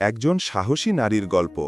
একজন সাহসী নারীর গল্প।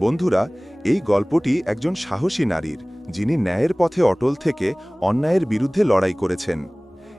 বন্ধুরা, এই গল্পটি একজন সাহসী নারীর, যিনি ন্যায়ের পথে অটল থেকে অন্যায়ের বিরুদ্ধে লড়াই করেছেন।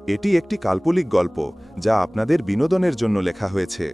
এটি একটি কাল্পনিক গল্প, যা আপনাদের বিনোদনের জন্য লেখা হয়েছে।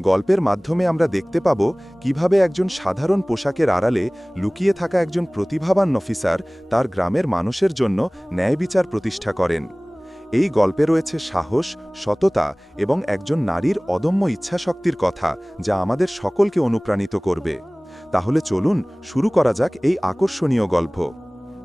গল্পের মাধ্যমে আমরা দেখতে পাব কীভাবে একজন সাধারণ পোশাকের আড়ালে লুকিয়ে থাকা একজন প্রতিভাবান অফিসার তার গ্রামের মানুষের জন্য ন্যায় বিচার প্রতিষ্ঠা করেন। এই গল্পে রয়েছে সাহস, সততা এবং একজন নারীর অদম্য ইচ্ছাশক্তির কথা যা আমাদের সকলকে অনুপ্রাণিত করবে। তাহলে চলুন শুরু করা যাক এই আকর্ষণীয় গল্প।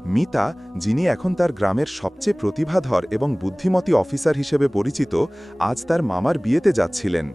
মিতা, যিনি এখন তার গ্রামের সবচেয়ে প্রতিভাধর এবং বুদ্ধিমতী অফিসার হিসেবে পরিচিত, আজ তার মামার বিয়েতে যাচ্ছিলেন।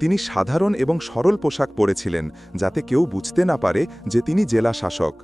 তিনি সাধারণ এবং সরল পোশাক পরেছিলেন, যাতে কেউ বুঝতে না পারে যে তিনি জেলা শাসক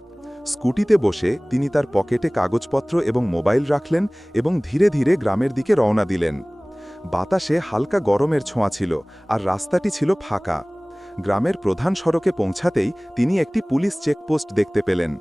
স্কুটিতে বসে তিনি তার পকেটে কাগজপত্র এবং মোবাইল রাখলেন এবং ধীরে ধীরে গ্রামের দিকে রওনা দিলেন। বাতাসে হালকা গরমের ছোঁয়া ছিল আর রাস্তাটি ছিল ফাঁকা। গ্রামের প্রধান সড়কে পৌঁছাতেই তিনি একটি পুলিশ চেকপোস্ট দেখতে পেলেন।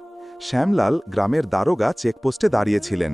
শ্যামলাল গ্রামের দারোগা চেকপোস্টে দাঁড়িয়েছিলেন।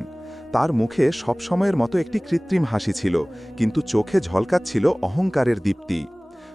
তার মুখে সবসময়ের মতো একটি কৃত্রিম হাসি ছিল, কিন্তু চোখে ঝলকাচ্ছিল অহংকারের দীপ্তি।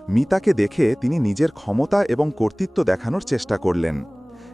মিতাকে দেখে তিনি নিজের ক্ষমতা এবং কর্তৃত্ব দেখানোর চেষ্টা করলেন।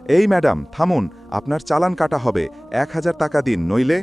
এই ম্যাডাম, থামুন, আপনার চালান কাটা হবে, এক হাজার টাকা দিন, নইলে?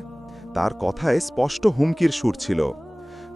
তার কথায় স্পষ্ট হুমকির সুর ছিল।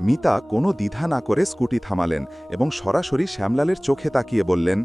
মিতা কোনো দ্বিধা না করে স্কুটি থামালেন এবং সরাসরি শ্যামলালের চোখে তাকিয়ে বললেন,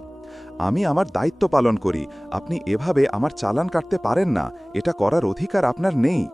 আমি আমার দায়িত্ব পালন করি, আপনি এভাবে আমার চালান কাটতে পারেন না, এটা করার অধিকার আপনার নেই।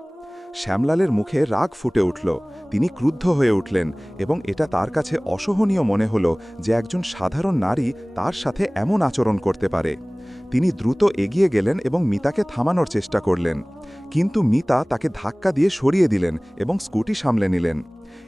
শ্যামলালের মুখে রাগ ফুটে উঠল, তিনি ক্রুদ্ধ হয়ে উঠলেন এবং এটা তার কাছে অসহনীয় মনে হল যে একজন সাধারণ নারী তার সাথে এমন আচরণ করতে পারে। তিনি দ্রুত এগিয়ে গেলেন এবং মিতাকে থামানোর চেষ্টা করলেন। কিন্তু মিতা তাকে ধাক্কা দিয়ে সরিয়ে দিলেন এবং স্কুটি সামলে নিলেন।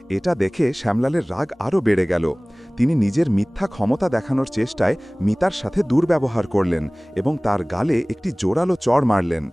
এটা দেখে শ্যামলালের রাগ আরও বেড়ে গেল। তিনি নিজের মিথ্যা ক্ষমতা দেখানোর চেষ্টায় মিতার সাথে দুর্ব্যবহার করলেন এবং তার গালে একটি জোরালো চড় মারলেন।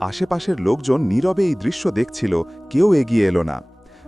আশেপাশের লোকজন নীরবে এই দৃশ্য দেখছিল, কেউ এগিয়ে এলো না।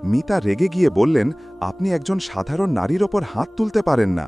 মিতা রেগে গিয়ে বললেন, আপনি একজন সাধারণ নারীর ওপর হাত তুলতে পারেন না।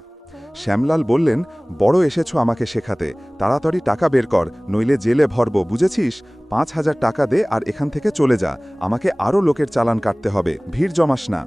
শ্যামলাল বললেন, বড় এসেছ আমাকে শেখাতে। তাড়াতাড়ি টাকা বের কর, নইলে জেলে ভরব, বুঝেছিস? পাঁচ হাজার টাকা দে আর এখান থেকে চলে যা। আমাকে আরও লোকের চালান কাটতে হবে, ভিড় জমাস না।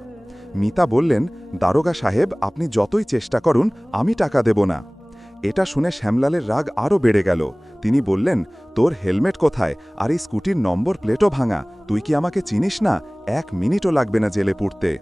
মিতা বললেন, দারোগা সাহেব, আপনি যতই চেষ্টা করুন, আমি টাকা দেব না। এটা শুনে শ্যামলালের রাগ আরও বেড়ে গেল। তিনি বললেন, তোর হেলমেট কোথায়? আর এই স্কুটির নম্বর প্লেটও ভাঙা। তুই কি আমাকে চিনিস না? এক মিনিটও লাগবে না জেলে পুড়তে।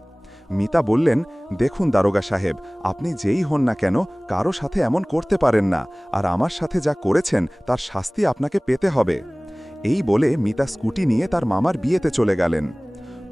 মিতা বললেন, দেখুন দারোগা সাহেব, আপনি যেই হন না কেন, কারও সাথে এমন করতে পারেন না, আর আমার সাথে যা করেছেন, তার শাস্তি আপনাকে পেতে হবে। এই বলে মিতা স্কুটি নিয়ে তার মামার বিয়েতে চলে গেলেন।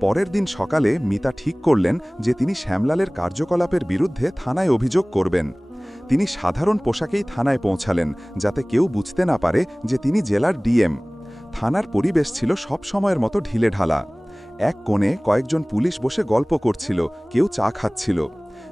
পরের দিন সকালে মিতা ঠিক করলেন যে তিনি শ্যামলালের কার্যকলাপের বিরুদ্ধে থানায় অভিযোগ করবেন। তিনি সাধারণ পোশাকেই থানায় পৌঁছালেন, যাতে কেউ বুঝতে না পারে যে তিনি জেলার ডিএম। থানার পরিবেশ ছিল সব সময়ের মতো ঢিলে ঢালা এক কোণে কয়েকজন পুলিশ বসে গল্প করছিল, কেউ চা খাচ্ছিল।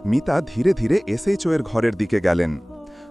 মিতা ধীরে ধীরে এসএইচও এর ঘরের দিকে গেলেন।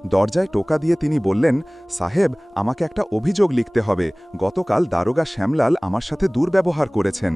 দরজায় টোকা দিয়ে তিনি বললেন, সাহেব, আমাকে একটা অভিযোগ লিখতে হবে। গতকাল দারোগা শ্যামলাল আমার সাথে দুর্ব্যবহার করেছেন।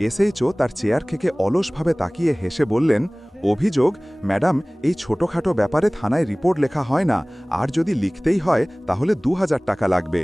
এসএইচও তার চেয়ার থেকে অলসভাবে তাকিয়ে হেসে বললেন, অভিযোগ? ম্যাডাম, এই ছোটখাটো ব্যাপারে থানায় রিপোর্ট লেখা হয় না। আর যদি লিখতেই হয়, তাহলে দু হাজার টাকা লাগবে।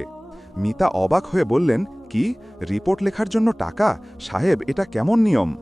মিতা অবাক হয়ে বললেন, কি? রিপোর্ট লেখার জন্য টাকা? সাহেব, এটা কেমন নিয়ম?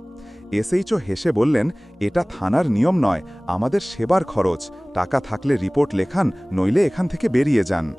এসএইচও হেসে বললেন, এটা থানার নিয়ম নয়, আমাদের সেবার খরচ। টাকা থাকলে রিপোর্ট লেখান, নইলে এখান থেকে বেরিয়ে যান।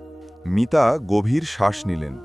মিতা গভীর শ্বাস নিলেন।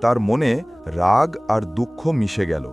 তার মনে রাগ আর দুঃখ মিশে গেল।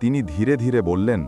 তিনি ধীরে ধীরে বললেন,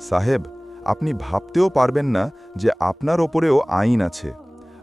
সাহেব, আপনি ভাবতেও পারবেন না যে আপনার ওপরেও আইন আছে।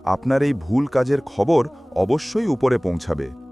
আপনার এই ভুল কাজের খবর অবশ্যই উপরে পৌঁছাবে।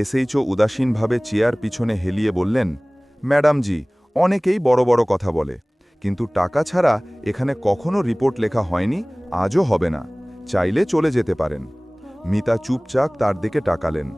এসএইচও উদাসীনভাবে চেয়ার পিছনে হেলিয়ে বললেন, ম্যাডামজি, অনেকেই বড় বড় কথা বলে, কিন্তু টাকা ছাড়া এখানে কখনো রিপোর্ট লেখা হয়নি, আজও হবে না, চাইলে চলে যেতে পারেন। মিতা চুপচাপ তার দিকে টাকালেন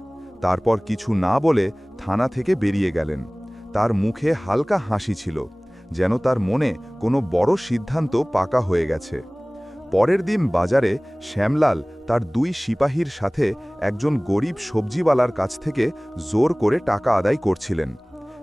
তারপর কিছু না বলে থানা থেকে বেরিয়ে গেলেন। তার মুখে হালকা হাসি ছিল, যেন তার মনে কোনো বড় সিদ্ধান্ত পাকা হয়ে গেছে। পরের দিন বাজারে শ্যামলাল তার দুই সিপাহীর সাথে একজন গরিব সবজিওয়ালার কাছ থেকে জোর করে টাকা আদায় করছিলেন।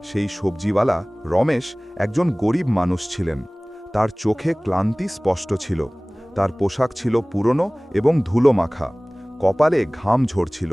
সেই সবজিওয়ালা রমেশ একজন গরিব মানুষ ছিলেন। তার চোখে ক্লান্তি স্পষ্ট ছিল। তার পোশাক ছিল পুরনো এবং ধুলো মাখা কপালে ঘাম ঝরছিল,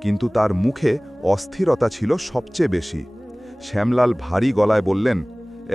কিন্তু তার মুখে অস্থিরতা ছিল সবচেয়ে বেশি। শ্যামলাল ভারী গলায় বললেন,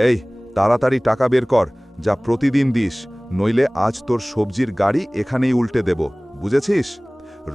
এই, তাড়াতাড়ি টাকা বের কর, যা প্রতিদিন দিস। নইলে আজ তোর সবজির গাড়ি এখানেই উল্টে দেব, বুঝেছিস?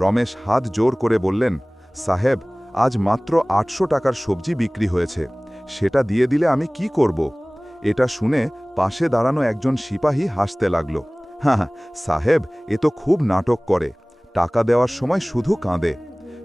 রমেশ হাত জোর করে বললেন, সাহেব, আজ মাত্র আটশো টাকার সবজি বিক্রি হয়েছে, সেটা দিয়ে দিলে আমি কি করব? এটা শুনে পাশে দাঁড়ানো একজন সিপাহী হাসতে লাগল হ্যাঁ সাহেব, এ তো খুব নাটক করে, টাকা দেওয়ার সময় শুধু কাঁদে।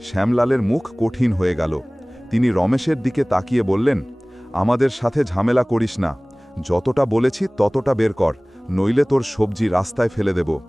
শ্যামলালের মুখ কঠিন হয়ে গেল, তিনি রমেশের দিকে তাকিয়ে বললেন, আমাদের সাথে ঝামেলা করিস না, যতটা বলেছি ততটা বের কর নইলে তোর সবজি রাস্তায় ফেলে দেব।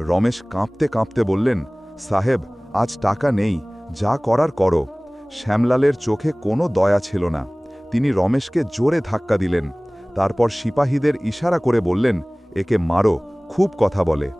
রমেশ কাঁপতে কাঁপতে বললেন, সাহেব, আজ টাকা নেই, যা করার করো। শ্যামলালের চোখে কোনো দয়া ছিল না। তিনি রমেশকে জোরে ধাক্কা দিলেন। তারপর সিপাহীদের ইশারা করে বললেন, একে মারো, খুব কথা বলে।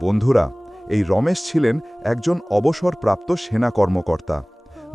বন্ধুরা, এই রমেশ ছিলেন একজন অবসরপ্রাপ্ত সেনা কর্মকর্তা।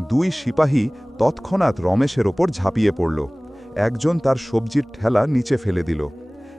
দুই সিপাহী তৎক্ষণাৎ রমেশের ওপর ঝাঁপিয়ে পড়ল। একজন তার সবজির ঠেলা নিচে ফেলে দিল।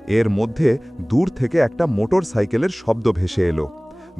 এর মধ্যে দূর থেকে একটা মোটর সাইকেলের শব্দ ভেসে এলো।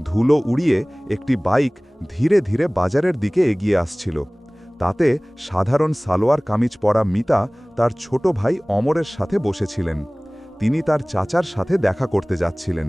ধুলো উড়িয়ে একটি বাইক ধীরে ধীরে বাজারের দিকে এগিয়ে আসছিল। তাতে সাধারণ সালোয়ার কামিজ পরা মিতা তার ছোট ভাই অমরের সাথে বসেছিলেন। তিনি তার চাচার সাথে দেখা করতে যাচ্ছিলেন।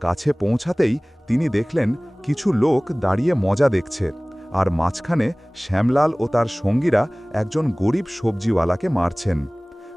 কাছে পৌঁছাতেই তিনি দেখলেন কিছু লোক দাঁড়িয়ে মজা দেখছে আর মাঝখানে শ্যামলাল ও তার সঙ্গীরা একজন গরিব সবজিওয়ালাকে মারছেন।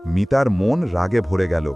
মিতার মন রাগে ভরে গেল।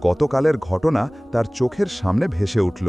গতকালের ঘটনা তার চোখের সামনে ভেসে উঠল।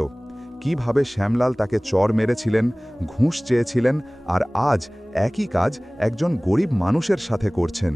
কীভাবে শ্যামলাল তাকে চর মেরেছিলেন, ঘুষ চেয়েছিলেন আর আজ একই কাজ একজন গরিব মানুষের সাথে করছেন।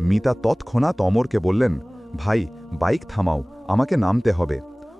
মিতা তৎক্ষণাৎ অমরকে বললেন, ভাই, বাইক থামাও, আমাকে নামতে হবে।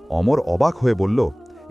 অমর অবাক হয়ে বলল,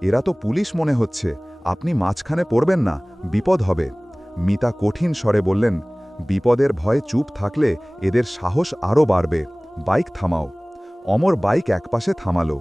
এরা তো পুলিশ মনে হচ্ছে, আপনি মাঝখানে পড়বেন না, বিপদ হবে। মিতা কঠিন স্বরে বললেন, বিপদের ভয়ে চুপ থাকলে এদের সাহস আরও বাড়বে, বাইক থামাও। অমর বাইক একপাশে থামালো।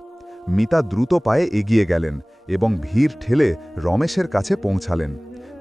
মিতা দ্রুত পায়ে এগিয়ে গেলেন এবং ভিড় ঠেলে রমেশের কাছে পৌঁছালেন।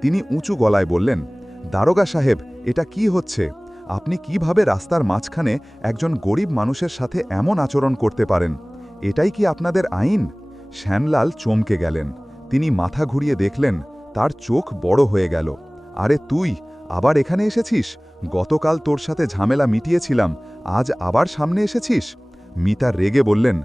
তিনি উঁচু গলায় বললেন, দারোগা সাহেব, এটা কি হচ্ছে? আপনি কীভাবে রাস্তার মাঝখানে একজন গরিব মানুষের সাথে এমন আচরণ করতে পারেন? এটাই কি আপনাদের আইন? শ্যামলাল চমকে গেলেন। তিনি মাথা ঘুরিয়ে দেখলেন, তার চোখ বড় হয়ে গেল। আরে তুই, আবার এখানে এসেছিস? গতকাল তোর সাথে ঝামেলা মিটিয়েছিলাম, আজ আবার সামনে এসেছিস? মিতা রেগে বললেন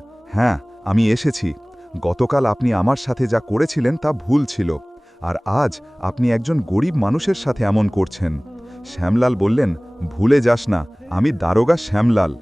হ্যাঁ আমি এসেছি। গতকাল আপনি আমার সাথে যা করেছিলেন তা ভুল ছিল। আর আজ আপনি একজন গরিব মানুষের সাথে এমন করছেন। শ্যামলাল বললেন, ভুলে যাস না, আমি দারোগা শ্যামলাল।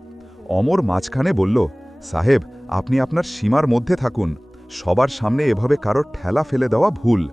অমর মাঝখানে বলল, সাহেব, আপনি আপনার সীমার মধ্যে থাকুন। সবার সামনে এভাবে কারোর ঠেলা ফেলে দেওয়া ভুল।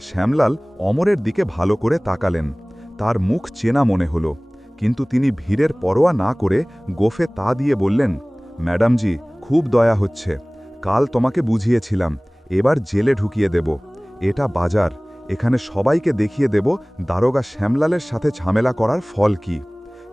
শ্যামলাল অমরের দিকে ভালো করে তাকালেন। তার মুখ চেনা মনে হল। কিন্তু তিনি ভিড়ের পরোয়া না করে গোফে তা দিয়ে বললেন ম্যাডামজি, খুব দয়া হচ্ছে। কাল তোমাকে বুঝিয়েছিলাম। এবার জেলে ঢুকিয়ে দেব। এটা বাজার। এখানে সবাইকে দেখিয়ে দেব দারোগা শ্যামলালের সাথে ঝামেলা করার ফল কি।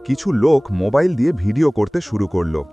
কিছু লোক মোবাইল দিয়ে ভিডিও করতে শুরু করল।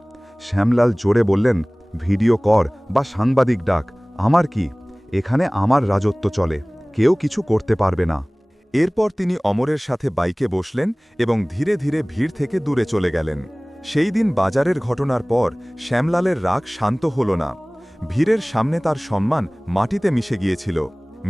শ্যামলাল জোরে বললেন, ভিডিও কর বা সাংবাদিক ডাক। আমার কি? এখানে আমার রাজত্ব চলে। কেউ কিছু করতে পারবে না। এরপর তিনি অমরের সাথে বাইকে বসলেন এবং ধীরে ধীরে ভিড় থেকে দূরে চলে গেলেন। সেই দিন বাজারের ঘটনার পর শ্যামলালের রাগ শান্ত হল না। ভিড়ের সামনে তার সম্মান মাটিতে মিশে গিয়েছিল।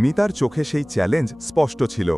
মিতার চোখে সেই চ্যালেঞ্জ স্পষ্ট ছিল।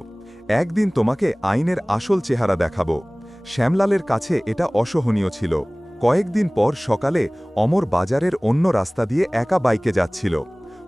একদিন তোমাকে আইনের আসল চেহারা দেখাবো। শ্যামলালের কাছে এটা অসহনীয় ছিল। কয়েকদিন পর সকালে অমর বাজারের অন্য রাস্তা দিয়ে একা বাইকে যাচ্ছিল।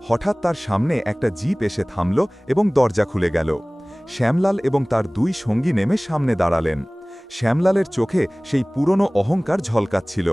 হঠাৎ তার সামনে একটা জিপ এসে থামল এবং দরজা খুলে গেল। শ্যামলাল এবং তার দুই সঙ্গী নেমে সামনে দাঁড়ালেন। শ্যামলালের চোখে সেই পুরনো অহংকার ঝলকাচ্ছিল।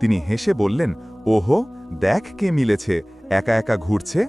তিনি হেসে বললেন, ওহো, দেখ কে মিলেছে, একা একা ঘুরছে?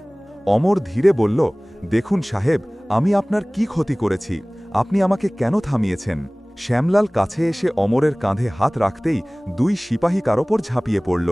অমর ধীরে বলল, দেখুন সাহেব, আমি আপনার কি ক্ষতি করেছি? আপনি আমাকে কেন থামিয়েছেন? শ্যামলাল কাছে এসে অমরের কাঁধে হাত রাখতেই দুই সিপাহী কার ওপর ঝাঁপিয়ে পড়ল।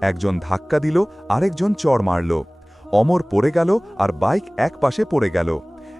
একজন ধাক্কা দিল, আরেকজন চড় মারল। অমর পড়ে গেল আর বাইক এক পাশে পড়ে গেল।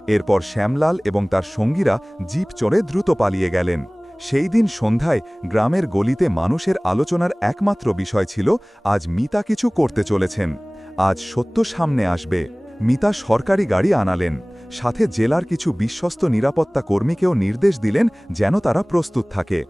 এরপর শ্যামলাল এবং তার সঙ্গীরা জিপ চড়ে দ্রুত পালিয়ে গেলেন। সেই দিন সন্ধ্যায় গ্রামের গলিতে মানুষের আলোচনার একমাত্র বিষয় ছিল, আজ মিতা কিছু করতে চলেছেন। আজ সত্য সামনে আসবে। মিতা সরকারি গাড়ি আনালেন। সাথে জেলার কিছু বিশ্বস্ত নিরাপত্তা কর্মীকেও নির্দেশ দিলেন যেন তারা প্রস্তুত থাকে।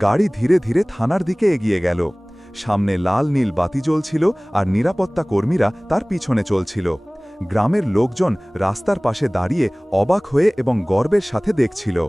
গাড়ি ধীরে ধীরে থানার দিকে এগিয়ে গেল। সামনে লাল নীল বাতি জ্বলছিল আর নিরাপত্তা কর্মীরা তার পিছনে চলছিল। গ্রামের লোকজন রাস্তার পাশে দাঁড়িয়ে অবাক হয়ে এবং গর্বের সাথে দেখছিল।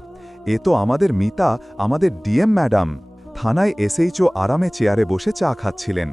এ তো আমাদের মিতা, আমাদের ডিএম ম্যাডাম। থানায় এসএইচও আরামে চেয়ারে বসে চা খাচ্ছিলেন।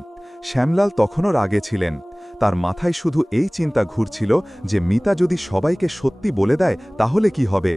শ্যামলাল তখনও রাগে ছিলেন। তার মাথায় শুধু এই চিন্তা ঘুরছিল যে মিতা যদি সবাইকে সত্যি বলে দেয়, তাহলে কি হবে?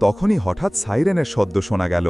তখনই হঠাৎ সাইরেনের শব্দ শোনা গেল।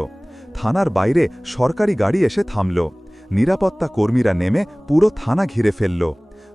থানার বাইরে সরকারি গাড়ি এসে থামল। নিরাপত্তা কর্মীরা নেমে পুরো থানা ঘিরে ফেলল।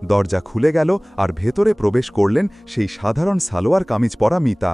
দরজা খুলে গেল আর ভেতরে প্রবেশ করলেন সেই সাধারণ সালোয়ার কামিজ পরা মিতা।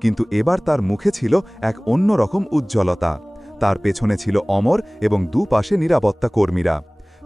কিন্তু এবার তার মুখে ছিল এক অন্যরকম উজ্জ্বলতা। তার পেছনে ছিল অমর এবং দুপাশে নিরাপত্তা কর্মীরা।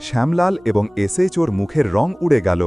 শ্যামলাল এবং এসএইচওর মুখের রং উড়ে গেল।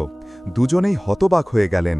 দুজনেই হতবাক হয়ে গেলেন।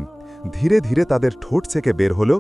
ধীরে ধীরে তাদের ঠোঁট থেকে বের হল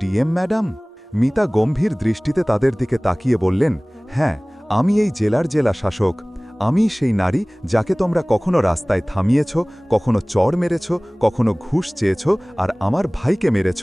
ডিএম ম্যাডাম? মিতা গম্ভীর দৃষ্টিতে তাদের দিকে তাকিয়ে বললেন হ্যাঁ আমি এই জেলার জেলা শাসক। আমি সেই নারী যাকে তোমরা কখনো রাস্তায় থামিয়েছ, কখনো চড় মেরেছ, কখনো ঘুষ চেয়েছ আর আমার ভাইকে মেরেছ।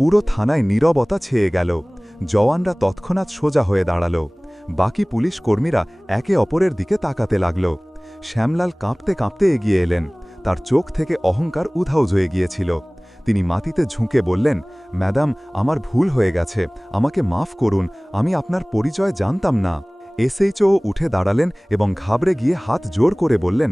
পুরো থানায় নীরবতা ছেয়ে গেল। জওয়ানরা তৎক্ষণাৎ সোজা হয়ে দাঁড়াল। বাকি পুলিশ কর্মীরা একে অপরের দিকে তাকাতে লাগল। শ্যামলাল কাঁপতে কাঁপতে এগিয়ে এলেন। তার চোখ থেকে অহংকার উধাও হয়ে গিয়েছিল। তিনি মাটিতে ঝুঁকে বললেন, ম্যাডাম, আমার ভুল হয়ে গেছে। আমাকে মাফ করুন। আমি আপনার পরিচয় জানতাম না। এসএইচও উঠে দাঁড়ালেন এবং ঘাবড়ে গিয়ে হাত জোর করে বললেন,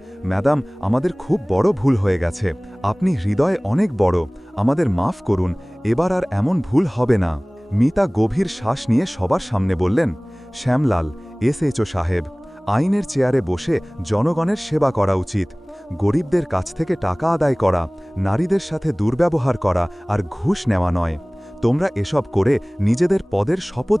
ম্যাডাম, আমাদের খুব বড় ভুল হয়ে গেছে। আপনি হৃদয়ে অনেক বড়। আমাদের মাফ করুন। এবার আর এমন ভুল হবে না। মিতা গভীর শ্বাস নিয়ে সবার সামনে বললেন, শ্যামলাল, এসএইচও সাহেব, আইনের চেয়ারে বসে জনগণের সেবা করা উচিত। গরিবদের কাছ থেকে টাকা আদায় করা, নারীদের সাথে দুর্ব্যবহার করা আর ঘুষ নেওয়া নয়। তোমরা এসব করে নিজেদের পদের শপথ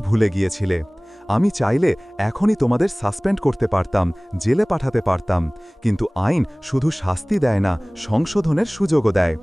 ভুলে গিয়েছিলে। আমি চাইলে এখনই তোমাদের সাসপেন্ড করতে পারতাম, জেলে পাঠাতে পারতাম, কিন্তু আইন শুধু শাস্তি দেয় না, সংশোধনের সুযোগও দেয়।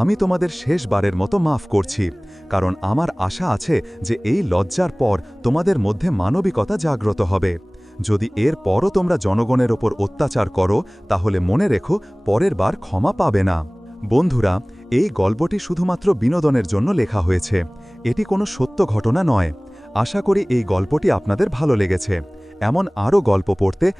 আমি তোমাদের শেষবারের মতো মাফ করছি, কারণ আমার আশা আছে যে এই লজ্জার পর তোমাদের মধ্যে মানবিকতা জাগ্রত হবে। যদি এর পরও তোমরা জনগণের ওপর অত্যাচার করো, তাহলে মনে রেখো পরের বার ক্ষমা পাবে না। বন্ধুরা এই গল্পটি শুধুমাত্র বিনোদনের জন্য লেখা হয়েছে। এটি কোনো সত্য ঘটনা নয়। আশা করি এই গল্পটি আপনাদের ভালো লেগেছে। এমন আরও গল্প পড়তে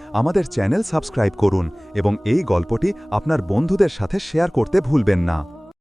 আমাদের চ্যানেল সাবস্ক্রাইব করুন এবং এই গল্পটি আপনার বন্ধুদের সাথে শেয়ার করতে ভুলবেন না।